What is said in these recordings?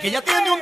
que ella tiene un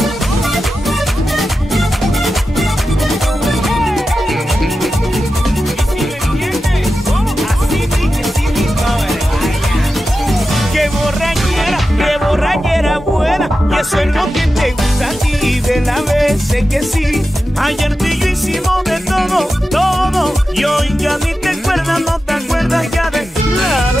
Ayer tú y yo hicimos de todo, todo. Y hoy ya ni te acuerdas, no te acuerdas ya de nada.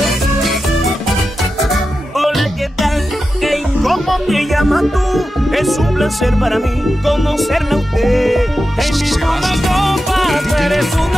Hola, ¿qué tal? Hey, ¿Cómo te llamas tú? Es un placer para mí conocerla a usted. En mi una copa, tú eres una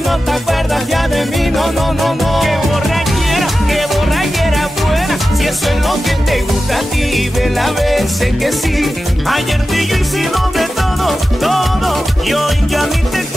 no te acuerdas ya de mí, no, no, no, no. Qué borrañera, qué borrañera buena. Si eso es lo que te gusta a ti de la vez sé que sí. Ayer yo hicimos de todo, todo. Y hoy ya ni te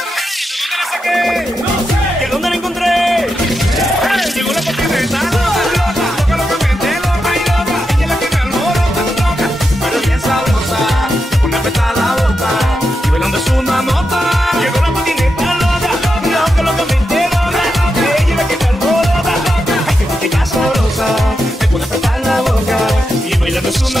bailando es una.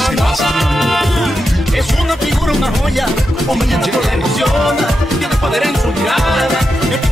Es una figura, una joya, un muñeco le emociona, tiene poder en su mirada,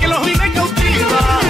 el ojo y me cautiva.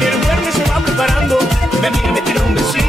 El viernes se va preparando. Me mira y me tira un besito.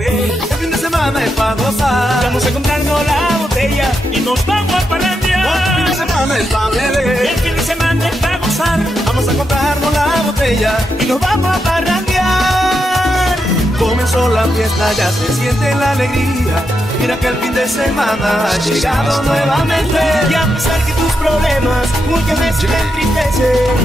El fin de semana es para gozar. Vamos a comprarnos la botella y nos vamos a El fin de parrandear. semana es para beber. El fin de semana es pa' gozar Vamos a comprarnos la botella y nos vamos a parrandear. Comenzó la fiesta, ya se siente la alegría. Mira que el fin de semana ha llegado nuevamente. Y a pesar que tus problemas muchas veces te entristecen.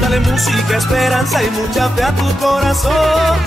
Dale música, esperanza y mucha fe a tu corazón.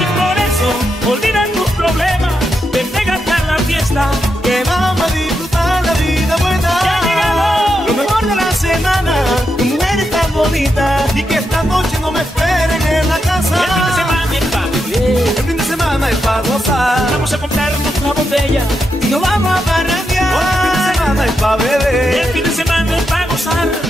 Y por eso, olvida tus problemas, ven, pégate a la fiesta. Que vamos a disfrutar la vida buena. Ya ha llegado lo mejor de la semana, tu mujer está bonita. Y que esta noche no me esperen en la casa. El fin de semana es pa' beber. El fin de semana es para gozar. Vamos a comprarnos la botella y nos vamos a El fin de parrandear. semana es para El beber. fin de semana es pa' gozar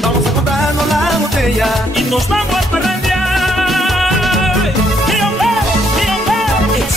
Vamos a comprarnos la botella. y nos vamos a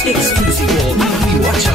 Exclusivo Mami, watch.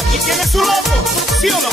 Aquí tienes tu loco, si o no.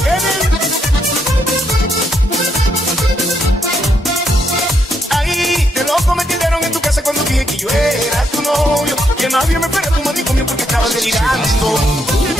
Ahí de loco me tiraron en tu casa cuando dije que yo era tu novio. Que nadie me espera tu manicomio porque estabas derivando.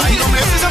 ¡Ay, no me!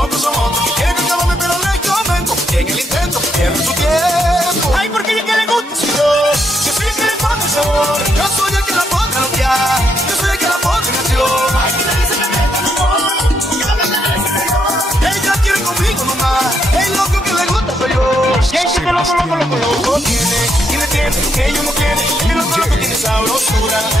Cristiano. Tiene, tiene, tiene, que ellos no tienen, pero no tiene sabrosura.